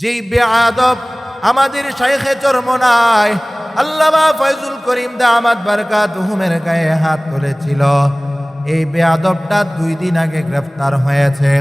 যেই বেআদব আমাদের শাইখে চরমনায় আল্লামা ফয়জুল করিম দা দামাত বারকাত হুমের গায়ে হাত তুলেছিল। এই বেআদবটা দুই দিন আগে গ্রেফতার হয়েছে।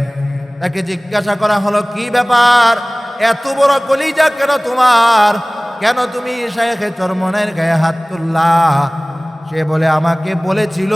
তাকে জিজ্ঞাসা করা হলো, কি ব্যাপার? এত বড় কলিজা কেন তোমার? কেন তুমি শাইখে চরমনের গায়ে হাত তুললা? সে বলে, আমাকে বলেছিল,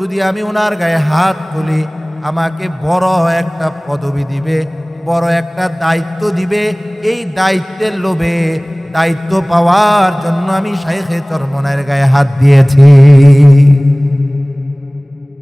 যদি আমি ওনার গায়ে হাত তুলি, আমাকে বড় একটা পদবি দিবে বড় একটা দায়িত্ব দিবে। এই দায়িত্বের লোভে দায়িত্ব পাওয়ার জন্য আমি শাইখে চরমনের গায়ে হাত দিয়েছি।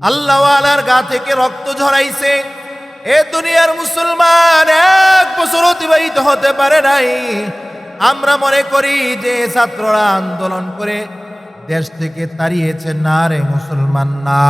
আল্লাহওয়ালার গা থেকে রক্ত ঝরাইছে। এ দুনিয়ার মুসলমান এক বছর অতিবাহিত হতে পারে নাই। আমরা মনে করি যে ছাত্ররা আন্দোলন করে দেশ থেকে তাড়িয়েছে। না রে মুসলমান, না।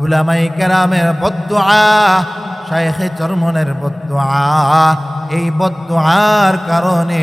উলামাই কেরামের বদুআ শায়েখে চরমনের বদুআ এই বদুআর কারণে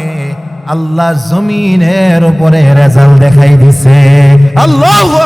আল্লাহ জমিনের উপরে রেজাল্ট দেখাই দিছে। আল্লাহু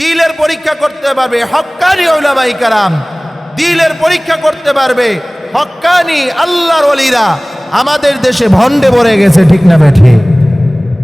দিলের পরীক্ষা করতে পারবে হক্কানি ওলামাই কারাম। দিলের পরীক্ষা করতে পারবে হক্কানি আল্লাহর অলিরা আমাদের দেশে ভণ্ডে ভরে গেছে, ঠিক না বেঠে?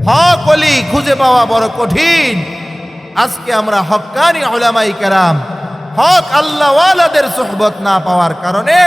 হক অলি খুঁজে পাওয়া বড় কঠিন। আজকে আমরা হক্কানি ওলামাই কারাম হক আল্লাহওয়ালাদের সোহবত না পাওয়ার কারণে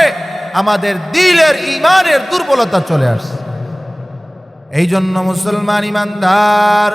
আমাদের দিলের ইমানের দুর্বলতা চলে আসছে। এই জন্য মুসলমান ইমানদার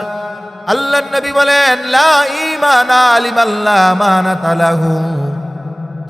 আল্লাহ নবী বলেন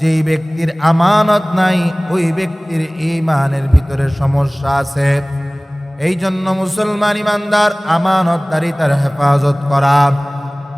যেই ব্যক্তির আমানত নাই, ওই ব্যক্তির ঈমানের ভিতরে সমস্যা আছে। এই জন্য মুসলমান ইমানদার আমানতদারিতার হেফাজত করা।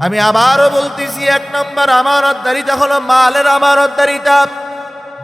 আমি আবারও বলতেছি, এক নম্বর আমানতদারিতা হলো মালের আমানতদারিতা,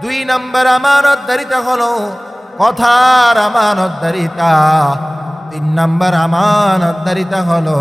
দুই নম্বর আমানতদারিতা হলো কথার আমানতদারিতা, তিন নম্বর আমানতদারিতা হলো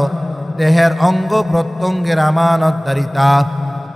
দেহের অঙ্গ প্রত্যঙ্গের আমানতদারিতা,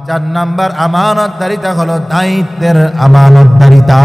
চার নম্বর আমানতদারিতা হলো দায়িত্বের আমানতদারিতা।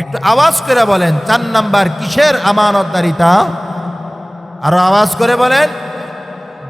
একটু আওয়াজ করে বলেন, চার নাম্বার কিসের আমানতদারিতা? আরও আওয়াজ করে বলেন।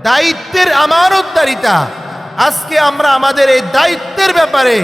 দায়িত্বের আমানতদারিতা। আজকে আমরা আমাদের এই দায়িত্বের ব্যাপারে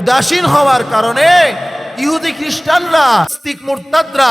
উদাসীন হওয়ার কারণে ইহুদি খ্রিস্টানরা স্তিক মুরতাদরা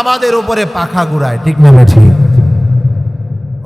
আমাদের উপরে পাখা ঘুরায়। ঠিক না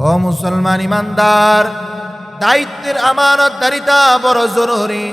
ও মুসলমান ইমানদার, দায়িত্বের আমানতদারিতা বড় জরুরি।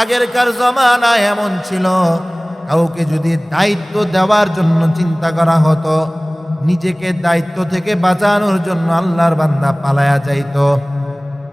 আগেরকার জমানায় এমন ছিল, কাউকে যদি দায়িত্ব দেওয়ার জন্য চিন্তা করা হতো নিজেকে দায়িত্ব থেকে বাঁচানোর জন্য আল্লাহর বান্দা পালায়া যাইত।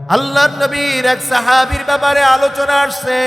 আল্লাহর নবীর এক সাহাবীর ব্যাপারে আলোচনা আসছে।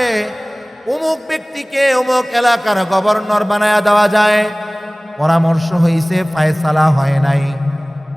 অমুক ব্যক্তিকে অমুক এলাকার গভর্নর বানায়া দেওয়া যায়। পরামর্শ হয়েছে ফায়সালা হয় নাই।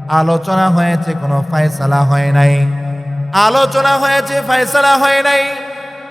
আলোচনা হয়েছে, কোনো ফায়সালা হয় নাই। আলোচনা হয়েছে, ফায়সালা হয় নাই।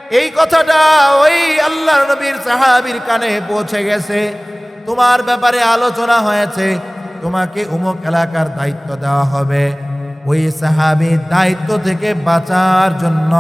এই কথাটা ওই আল্লাহ নবীর সাহাবীর কানে পৌঁছে গেছে। তোমার ব্যাপারে আলোচনা হয়েছে তোমাকে অমুক এলাকার দায়িত্ব দেওয়া হবে। ওই সাহাবি দায়িত্ব থেকে বাঁচার জন্য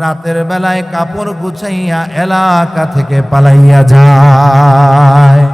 রাতের বেলায় কাপড় গুছাইয়া এলাকা থেকে পালাইয়া যায়।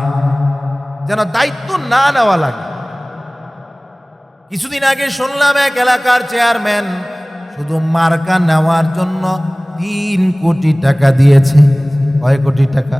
যেন দায়িত্ব না নেওয়া লাগে। কিছুদিন আগে শুনলাম এক এলাকার চেয়ারম্যান শুধু মার্কা নেওয়ার জন্য তিন কোটি টাকা দিয়েছে। কয় কোটি টাকা?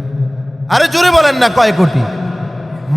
আরে জোরে বলেন না, কয় কোটি?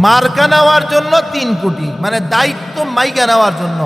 মার্কা নেওয়ার জন্য তিন কোটি মানে দায়িত্ব মাইকা নেওয়ার জন্য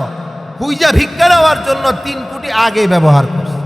হুইজা ভিক্ষা নেওয়ার জন্য তিন কোটি আগে ব্যবহার করছে।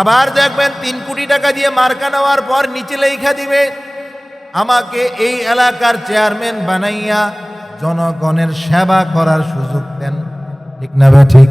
আবার দেখবেন তিন কোটি টাকা দিয়ে মার্কা নেওয়ার পর নিচে লেখা দিবে, আমাকে এই এলাকার চেয়ারম্যান বানাইয়া জনগণের সেবা করার সুযোগ দেন। ঠিক না ভাই, ঠিক?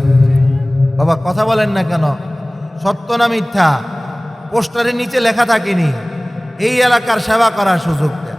বাবা, কথা বলেন না কেন? সত্য না মিথ্যা? পোস্টারের নিচে লেখা থাকেনি, এই এলাকার সেবা করার সুযোগ দেন।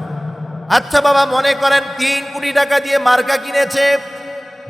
আচ্ছা বাবা, মনে করেন তিন কোটি টাকা দিয়ে মার্কা কিনেছে,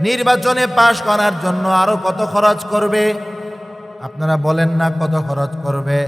নির্বাচনে পাশ করার জন্য আরও কত খরচ করবে? আপনারা বলেন না কত খরচ করবে।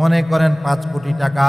মনে করেন পাঁচ কোটি টাকা।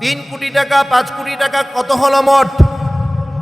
তিন কোটি টাকা, পাঁচ কোটি টাকা কত হলো মোট?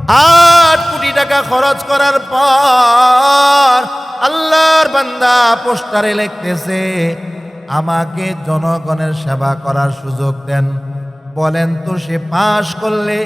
আট কোটি টাকা খরচ করার পর আল্লাহর বান্দা পোস্টারে লিখতেছে, আমাকে জনগণের সেবা করার সুযোগ দেন। বলেন তো সে পাশ করলে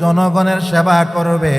জনগণের সেবা করবে,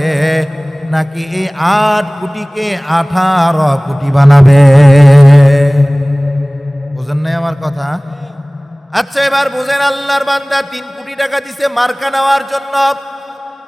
নাকি এই আট কোটিকে আঠারো কোটি বানাবে? বুঝেন নাই আমার কথা? আচ্ছা এবার বুঝেন আল্লাহর বান্দা তিন কোটি টাকা দিছে মার্কা নেওয়ার জন্য,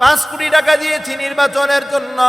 পাঁচ কোটি টাকা দিয়েছি নির্বাচনের জন্য।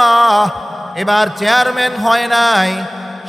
এবার চেয়ারম্যান হয় নাই,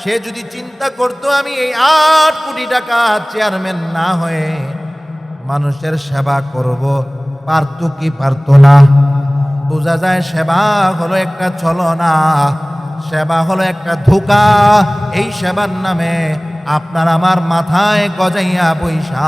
সে যদি চিন্তা করতো আমি এই আট কোটি টাকা চেয়ারম্যান না হয়ে মানুষের সেবা করব পারতো কি পারতো না? বোঝা যায় সেবা হলো একটা ছলনা, সেবা হলো একটা ধোকা। এই সেবার নামে আপনার আমার মাথায় গজাইয়া পয়সা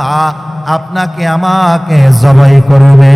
আপনাকে আমাকে জবাই করবে।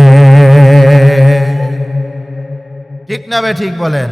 ঠিক না বে, ঠিক বলেন।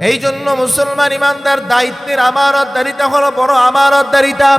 এই জন্য মুসলমান ইমানদার দায়িত্বের আমারতদারিতা হলো বড় আমারতদারিতা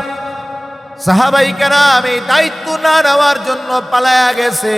সাহাবাই কেরাম আমি দায়িত্ব না নেওয়ার জন্য পালায়া গেছে।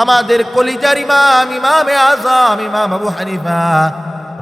আমাদের কলিজার ইমাম, ইমামে আজম, ইমাম আবু হানিফা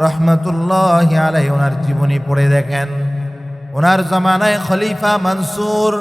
রহমতুল্লাহ আলাই ওনার জীবনী পড়ে দেখেন। ওনার জমানায় খলিফা মনসুর,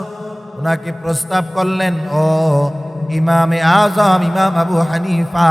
ওনাকে প্রস্তাব করলেন, ও ইমামে আজম, ইমাম আবু হানিফা,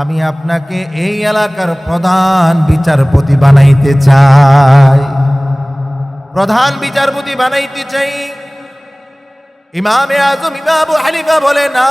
আমি আপনাকে এই এলাকার প্রধান বিচারপতি বানাইতে চাই। প্রধান বিচারপতি বানাইতে চাই ইমামে আজম ইমাম হানিফা বলে, না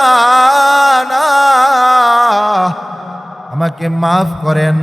না, আমাকে মাফ করেন।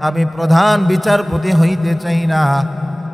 আমি প্রধান বিচারপতি হইতে চাই না।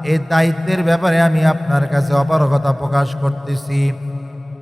এই দায়িত্বের ব্যাপারে আমি আপনার কাছে অপারগতা প্রকাশ করতেছি।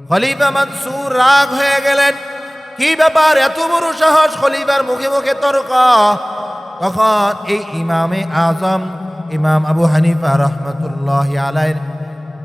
খলিফা মনসুর রাগ হয়ে গেলেন। কি ব্যাপার? এত বড় সাহস খলিফার মুখে মুখে তর্ক? তখন এই ইমামে আজম, ইমাম আবু হানিফা রহমতুল্লাহ আলাইর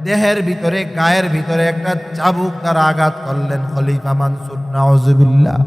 দেহের ভিতরে, গায়ের ভিতরে একটা চাবুক তার আঘাত করলেন খলিফা মানসুর। নওয়াজুবিল্লাহ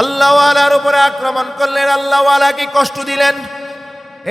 আল্লাহওয়ালার উপরে আক্রমণ করলেন, আল্লাহওয়ালাকে কষ্ট দিলেন।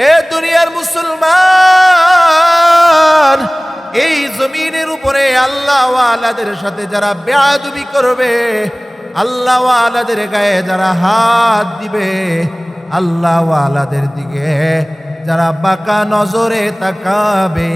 এ দুনিয়ার মুসলমান, এই জমিনের উপরে আল্লাহ আল্লাহওয়ালাদের সাথে যারা বেয়াদুবি করবে, আল্লাহওয়ালাদের গায়ে যারা হাত দিবে আল্লাহ আল্লাহওয়ালাদের দিকে যারা বাঁকা নজরে তাকাবে,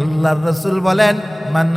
আল্লাহর রসুল বলেন, মান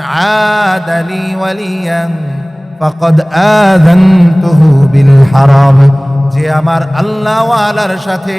আদালি ওয়ালিয়ান ফাকাদ আযানতুহু বিল হারাম। যে আমার আল্লাহওয়ালার সাথে,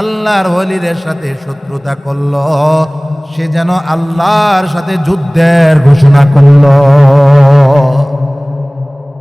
আল্লাহর ওলিদের সাথে শত্রুতা করল, সে যেন আল্লাহর সাথে যুদ্ধের ঘোষণা করল।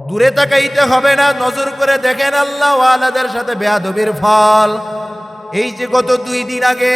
দূরে তাকাইতে হবে না, নজর করে দেখেন আল্লাহ আলাদের সাথে বেয়াদবির ফল। এই যে গত দুই দিন আগে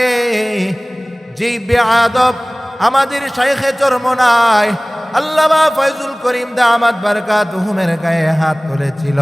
যেই বেয়াদব আমাদের শাইখে চরমনায় আল্লামা ফয়জুল করিম দা আমাদ বারকাত দুহুমের গায়ে হাত তুলেছিল।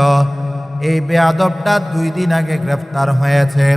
এই বেয়াদবটা দুই দিন আগে গ্রেফতার হয়েছে।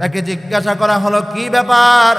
তাকে জিজ্ঞাসা করা হলো, কি ব্যাপার?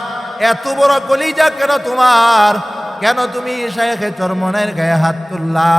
এত বড় কলিজা কেন তোমার? কেন তুমি শাইখে চরমনের গায়ে হাত তুললা?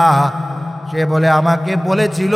সে বলে, আমাকে বলেছিল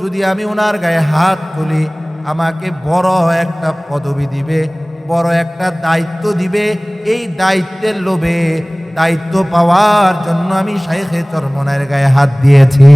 যদি আমি ওনার গায়ে হাত তুলি আমাকে বড় একটা পদবি দিবে, বড় একটা দায়িত্ব দিবে। এই দায়িত্বের লোভে, দায়িত্ব পাওয়ার জন্য আমি শাইখে চরমনের গায়ে হাত দিয়েছি।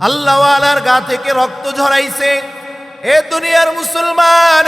আল্লাহওয়ালার গা থেকে রক্ত ঝরাইছে। এ দুনিয়ার মুসলমান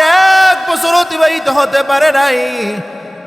এক বছর অতিবাহিত হতে পারে নাই।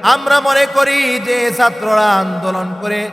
আমরা মনে করি যে ছাত্ররা আন্দোলন করে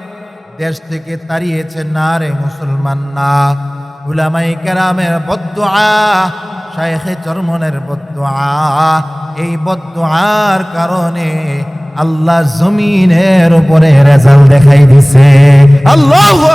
দেশ থেকে তাড়িয়েছে, না রে মুসলমান, না। উলামাই কেরামের বদুয়া শাইখে চরমনের বদুয়া এই বদুয়ার কারণে আল্লাহ জমিনের উপরে রেজাল্ট দেখাই দিছে। আল্লাহু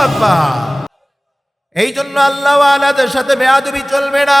এই জন্য আল্লাহওয়ালাদের সাথে বেয়াদবি চলবে না।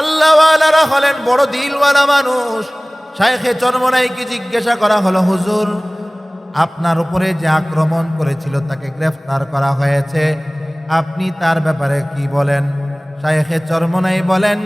আল্লাহওয়ালারা হলেন বড় দিলওয়ালা মানুষ। শাইখে চরমনাইকে জিজ্ঞাসা করা হলো, হুজুর, আপনার উপরে যে আক্রমণ করেছিল তাকে গ্রেফতার করা হয়েছে আপনি তার ব্যাপারে কি বলেন? শাইখে চরমনাই বলেন,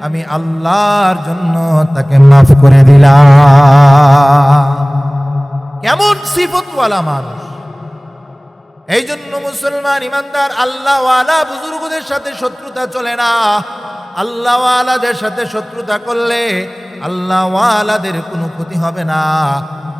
আমি আল্লাহর জন্য তাকে মাফ করে দিলাম। কেমন সিফতওয়ালা মানুষ। এই জন্য মুসলমান ইমানদার, আল্লাহওয়ালা বুজুর্গদের সাথে শত্রুতা চলে না। আল্লাহওয়ালাদের সাথে শত্রুতা করলে আল্লাহওয়ালাদের কোনো ক্ষতি হবে না।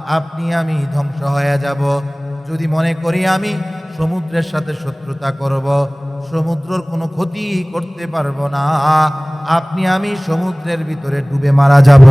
আপনি, আমি ধ্বংস হয়ে যাব। যদি মনে করি আমি সমুদ্রের সাথে শত্রুতা করব, সমুদ্রর কোনো ক্ষতি করতে পারব না। আপনি আমি সমুদ্রের ভিতরে ডুবে মারা যাব।